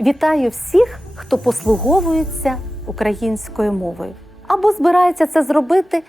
Вітаю всіх, хто послуговується українською мовою або збирається це зробити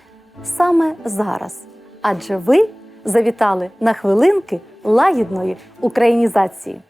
саме зараз. Адже ви завітали на хвилинки лагідної українізації.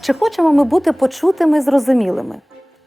Чи хочемо ми бути почутими і зрозумілими?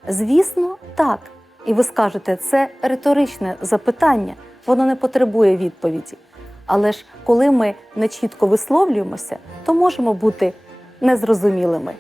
Звісно, так. І ви скажете, це риторичне запитання, воно не потребує відповіді. Але ж коли ми не чітко висловлюємося, то можемо бути незрозумілими.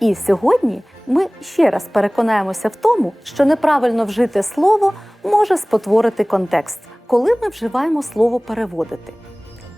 І сьогодні ми ще раз переконаємося в тому, що неправильно вжите слово може спотворити контекст, коли ми вживаємо слово переводити.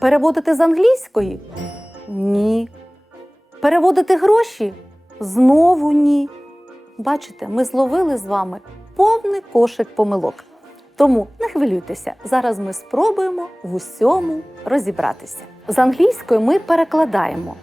Переводити з англійської? Ні. Переводити гроші? Знову ні. Бачите, ми зловили з вами повний кошик помилок. Тому не хвилюйтеся, зараз ми спробуємо в усьому розібратися. З англійської ми перекладаємо.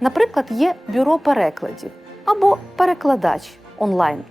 Наприклад, є бюро перекладів або перекладач онлайн.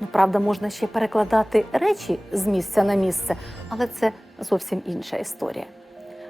Ну, правда, можна ще перекладати речі з місця на місце, але це зовсім інша історія.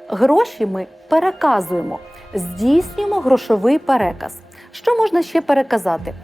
Гроші ми переказуємо, здійснюємо грошовий переказ. Що можна ще переказати?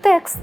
Текст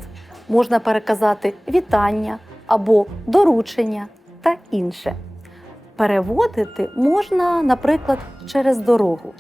можна переказати вітання або доручення та інше. Переводити можна, наприклад, через дорогу.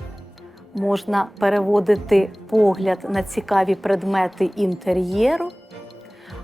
Можна переводити погляд на цікаві предмети інтер'єру,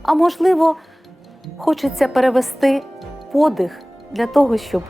а можливо, хочеться перевести подих для того, щоб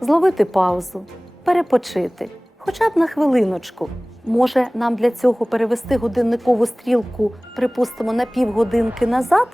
зловити паузу, перепочити, хоча б на хвилиночку. Може, нам для цього перевести годинникову стрілку, припустимо, на півгодинки назад,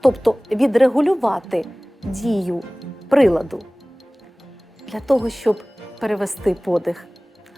тобто відрегулювати дію приладу для того, щоб перевести подих.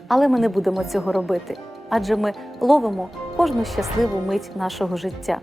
Але ми не будемо цього робити, адже ми ловимо кожну щасливу мить нашого життя,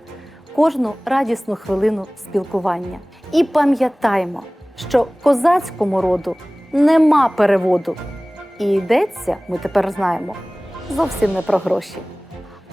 кожну радісну хвилину спілкування. І пам'ятаємо, що козацькому роду нема переводу. І йдеться, ми тепер знаємо, зовсім не про гроші.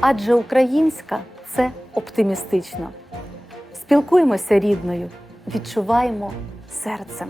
Адже українська це оптимістично. Спілкуємося рідною, відчуваємо серцем.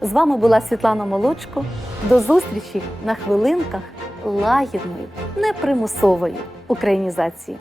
З вами була Світлана Молочко. До зустрічі на хвилинках лагідної, непримусової українізації.